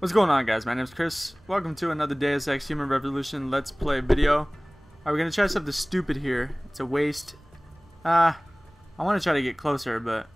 What's going on guys? My name is Chris. Welcome to another Deus Ex Human Revolution Let's Play video. Are we going to try something stupid here. It's a waste. Uh, I want to try to get closer, but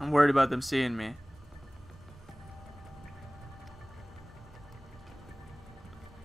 I'm worried about them seeing me.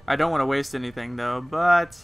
I don't want to waste anything though, but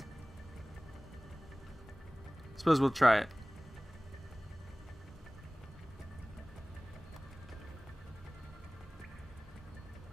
I suppose we'll try it.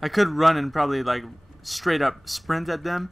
I could run and probably like straight up sprint at them.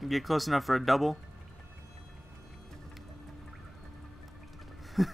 And get close enough for a double.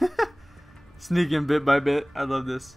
Sneaking bit by bit. I love this.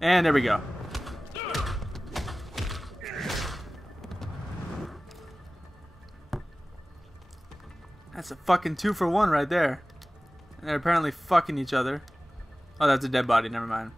And there we go. That's a fucking two for one right there. And they're apparently fucking each other. Oh, that's a dead body. Never mind.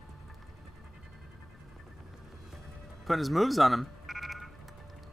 Putting his moves on him.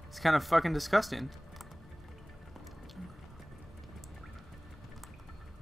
It's kind of fucking disgusting.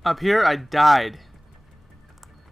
Up here, I died.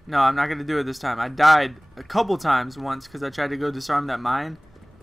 No, I'm not going to do it this time. I died a couple times once because I tried to go disarm that mine.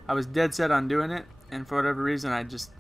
I was dead set on doing it, and for whatever reason, I just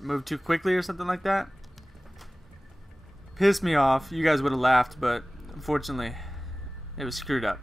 moved too quickly or something like that. Pissed me off. You guys would have laughed, but unfortunately, it was screwed up.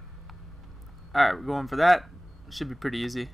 Alright, we're going for that. Should be pretty easy.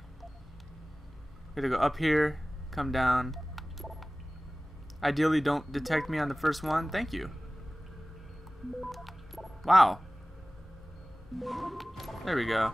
Gotta go up here, come down. Ideally, don't detect me on the first one. Thank you. Wow. There we go.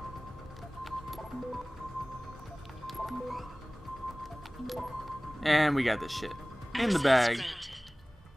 And we got this shit in the bag.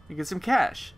You get some cash.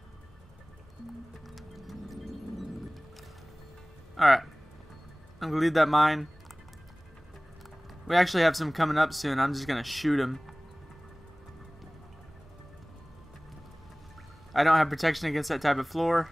Alright. I'm gonna leave that mine. We actually have some coming up soon. I'm just going to shoot him. I don't have protection against that type of floor.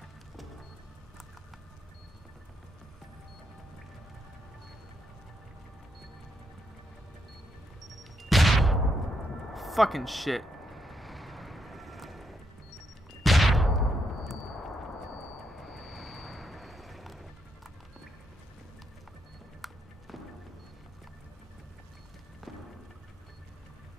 Fucking shit.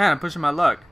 Man, I'm pushing my luck.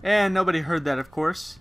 And nobody heard that, of course.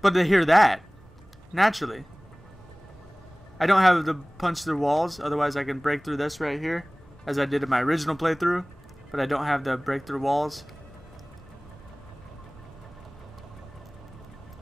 But to hear that, naturally. I don't have to punch through walls, otherwise I can break through this right here, as I did in my original playthrough. But I don't have the break through walls.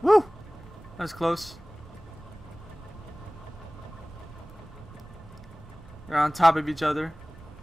Woo! That was close. They're on top of each other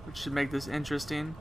which should make this interesting.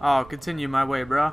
Oh, continue my way, bro.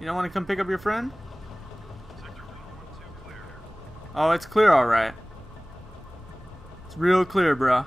You don't want to come pick up your friend? Oh, it's clear alright. It's real clear, bruh.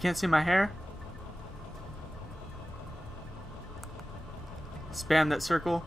Can't see my hair? Spam that circle.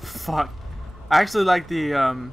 Fuck. I actually like the um,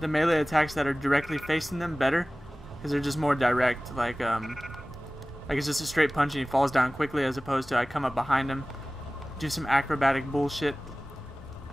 the melee attacks that are directly facing them better because they're just more direct. Like um, like it's just a straight punch and he falls down quickly as opposed to I come up behind him, do some acrobatic bullshit,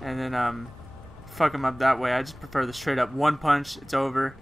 and then um, fuck him up that way. I just prefer the straight up one punch. It's over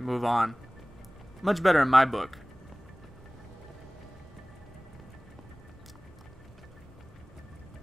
move on. Much better in my book.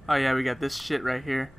Oh yeah, we got this shit right here.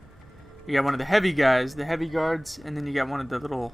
You got one of the heavy guys, the heavy guards, and then you got one of the little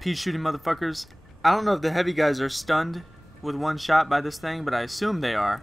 pea shooting motherfuckers. I don't know if the heavy guys are stunned with one shot by this thing, but I assume they are.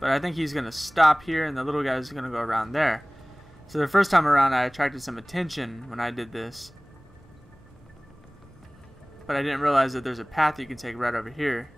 But I think he's going to stop here, and the little guy's going to go around there. So the first time around, I attracted some attention when I did this. But I didn't realize that there's a path you can take right over here.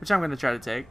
Which I'm going to try to take.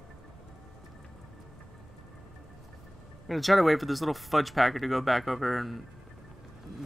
I'm gonna try to wait for this little fudge packer to go back over and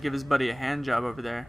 give his buddy a hand job over there.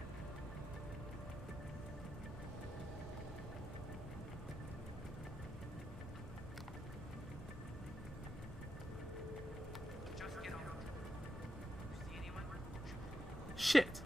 Shit.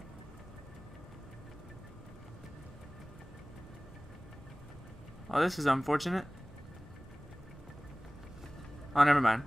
Oh, this is unfortunate. Oh, never mind.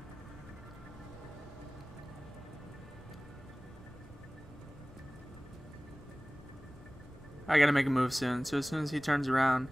I gotta make a move soon. So as soon as he turns around.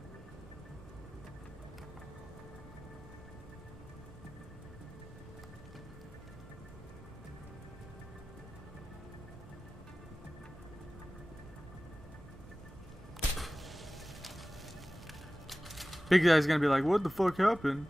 Big guy's gonna be like, what the fuck happened?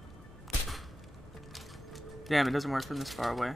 Damn, it doesn't work from this far away.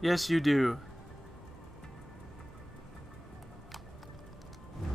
Yes, you do.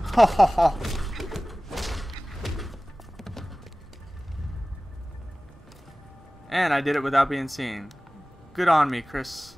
Ha ha ha. And I did it without being seen. Good on me, Chris.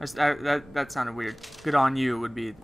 That, that, that sounded weird. Good on you would be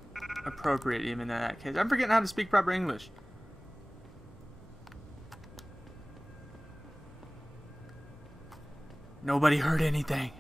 appropriate even in that case. I'm forgetting how to speak proper English. Nobody heard anything.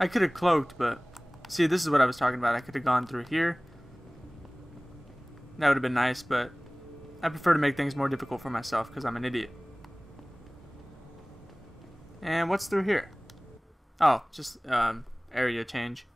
I could have cloaked, but... See, this is what I was talking about. I could have gone through here. That would have been nice, but... I prefer to make things more difficult for myself because I'm an idiot. And what's through here? Oh, just um, area change.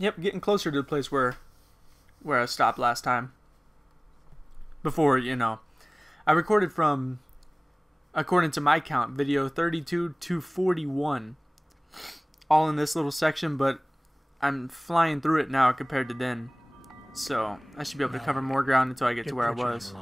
Yep, getting closer to the place where where I stopped last time. Before, you know. I recorded from according to my count, video 32 to 41. All in this little section, but I'm flying through it now compared to then. So I should be able to cover more ground until I get, get to where I was.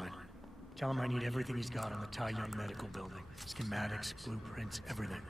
Tell him I need everything he's got on the Tai Yong Medical Building. Schematics, blueprints, everything.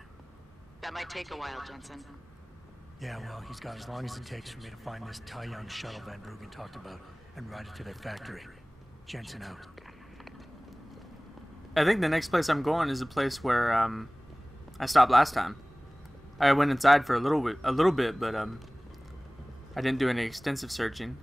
That might take a while, Jensen. Yeah, well, he's got as long as it takes for me to find this Tai Yong shuttle Van Bruggen talked about and ride it to their factory. Jensen out. I think the next place I'm going is a place where um, I stopped last time. I went inside for a little bit, a little bit, but um, I didn't do any extensive searching.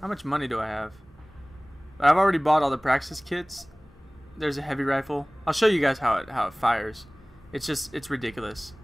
How much money do I have? I've already bought all the Praxis kits. There's a heavy rifle. I'll show you guys how it how it fires. It's just it's ridiculous.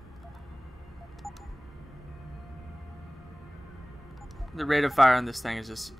The rate of fire on this thing is just...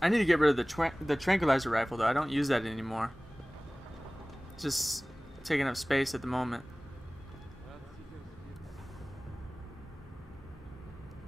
I need to get rid of the, tra the tranquilizer rifle, though. I don't use that anymore. Just taking up space at the moment.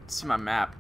Let's see my map.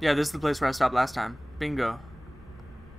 Yeah, this is the place where I stopped last time. Bingo.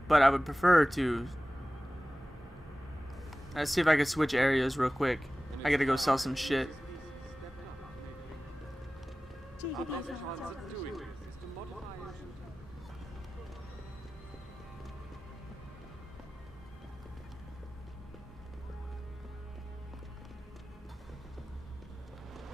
But I would prefer to... Let's see if I can switch areas real quick. I gotta go sell some shit.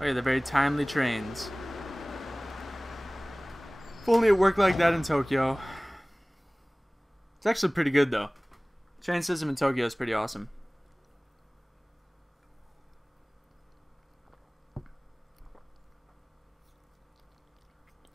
Yeah, they're very timely trains. If only it worked like that in Tokyo. It's actually pretty good though. Train system in Tokyo is pretty awesome.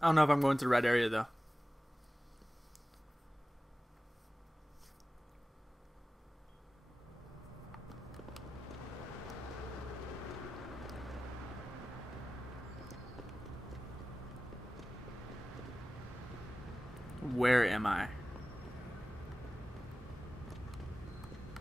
Don't know if I'm going to the right area though. Where am I?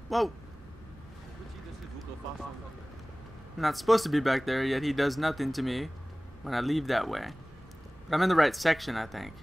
Whoa! I'm not supposed to be back there, yet he does nothing to me when I leave that way. But I'm in the right section, I think.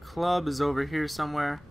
Club is over here somewhere.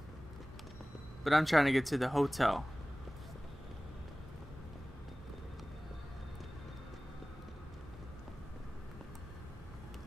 But I'm trying to get to the hotel.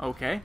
Okay.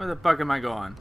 Where the fuck am I going?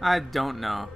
I don't know.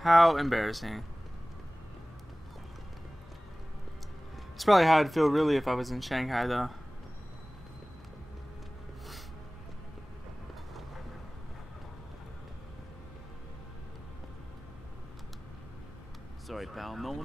How embarrassing. It's probably how I'd feel really if I was in Shanghai though.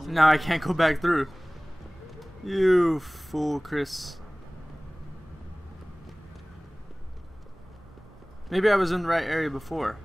Now I can't go back through. You fool, Chris. Maybe I was in the right area before.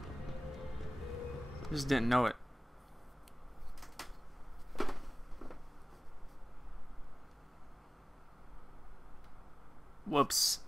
Just didn't know it. Whoops.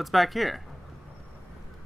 What's back here?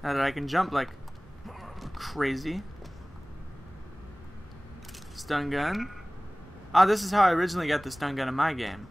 Now that I can jump like crazy. Stun gun. Ah, this is how I originally got the stun gun in my game.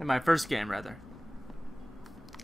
In my first game, rather.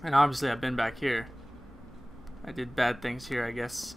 And obviously I've been back here. I did bad things here, I guess.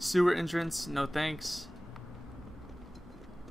Sewer entrance, no thanks.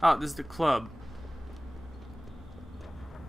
Oh, this is the club.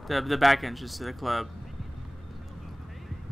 The, the back entrance to the club.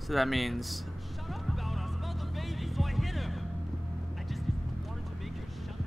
So that means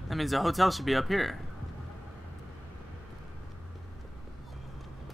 that means the hotel should be up here.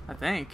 I think.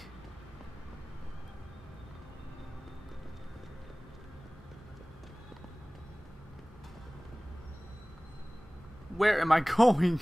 Where am I going?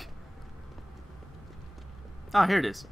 Oh, here it is.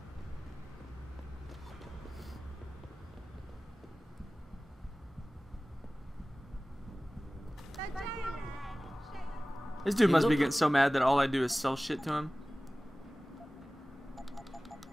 This dude must be getting so mad that all I do is sell shit to him.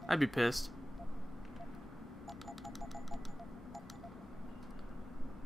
I'd be pissed.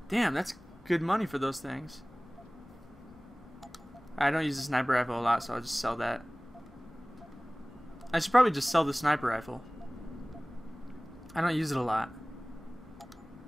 Damn, that's good money for those things. I don't use the sniper rifle a lot, so I'll just sell that. I should probably just sell the sniper rifle. I don't use it a lot.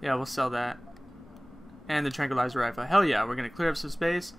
Yeah, we'll sell that. And the tranquilizer rifle. Hell yeah, we're gonna clear up some space.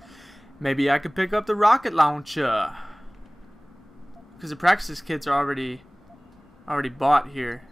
Maybe I could pick up the rocket launcher. Because the Praxis kits are already already bought here.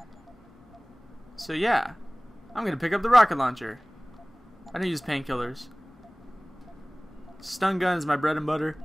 So yeah, I'm gonna pick up the rocket launcher. I don't use painkillers. Stun gun is my bread and butter.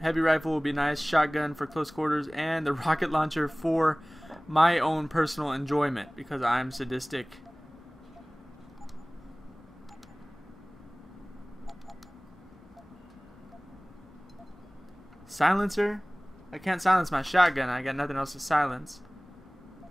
Heavy rifle will be nice. Shotgun for close quarters. And the rocket launcher for my own personal enjoyment because I'm sadistic. Silencer? I can't silence my shotgun. I got nothing else to silence.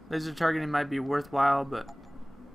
Laser targeting might be worthwhile, but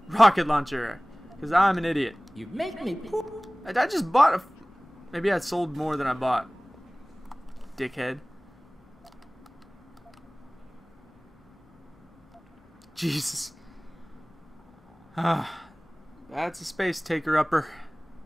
rocket launcher, because I'm an idiot. You make me poop. I, I just bought a. Maybe I sold more than I bought. Dickhead. Jesus. Ah, that's a space taker upper.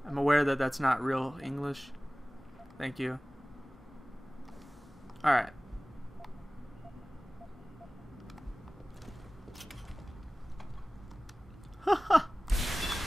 I'm aware that that's not real English. Thank you. Alright.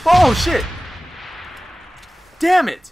oh shit! Damn it!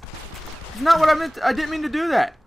It's not what I meant. To, I didn't mean to do that.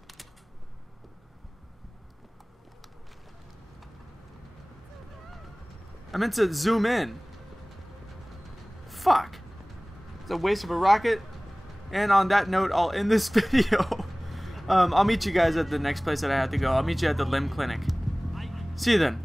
I meant to zoom in. Fuck. It's a waste of a rocket. And on that note, I'll end this video. Um, I'll meet you guys at the next place that I have to go. I'll meet you at the limb clinic. See you then.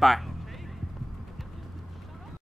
Bye.